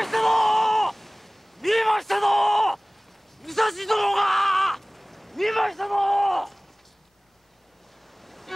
ましたぞ見えましたぞ武蔵殿が見えましたぞう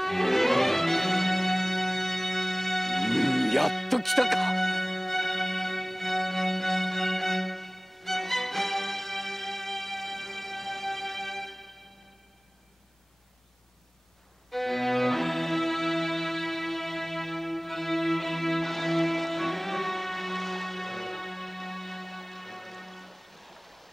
んやっと来たか。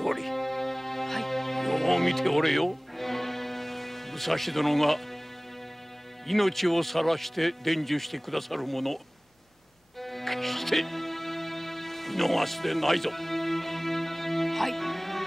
よりよう見ておれよ。武蔵殿が命をさらして伝授してくださるもの。決して見逃すでないぞ。はい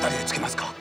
辺りでつけますか。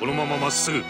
このまままっすぐ。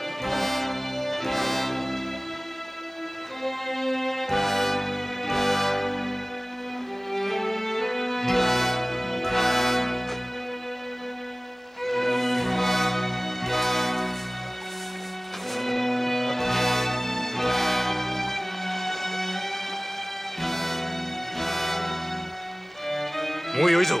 もうよいぞ。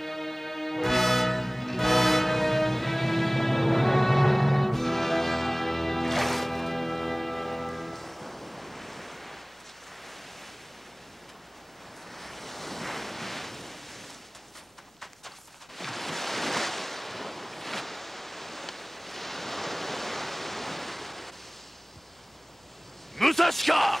武蔵か。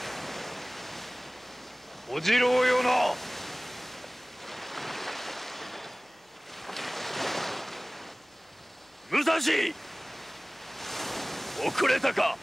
小次郎よな武蔵遅れたか。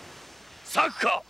策か。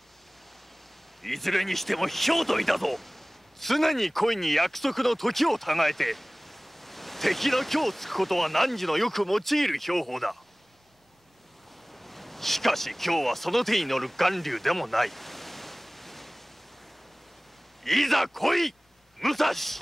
いずれにしても兵といたぞ。常に恋に約束の時をたがえて敵の今日つくことは汝のよく用いる兵法だ。しかし今日はその手に乗る巌流でもない。いざ来い武蔵。小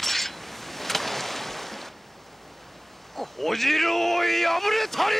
次郎を敗れたり。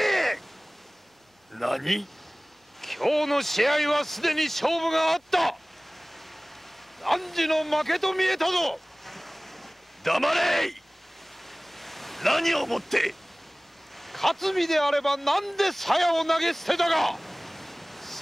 何？今日の試合はすでに勝負があった。汝の負けと見えたぞ。黙れ何をもって？勝つ身であればなんで鞘を投げ捨てたが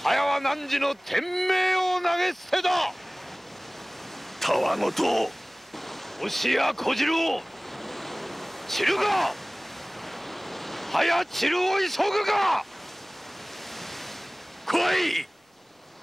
鞘は汝の天命を投げ捨てたたわごと押や小次郎散るか早散るを急ぐか来い!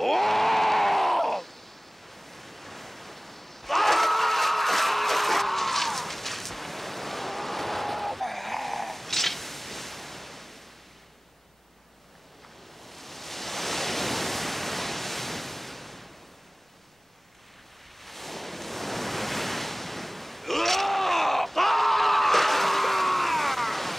おお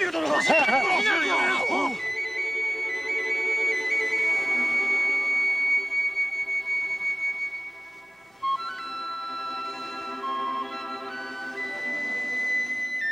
竜殿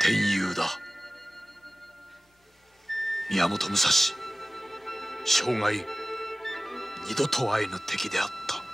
天佑だ。宮本武蔵。生涯二度と会えぬ敵であった。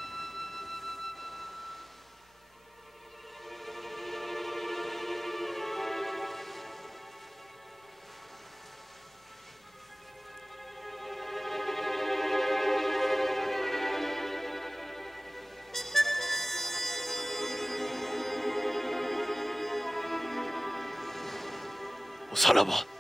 さらば。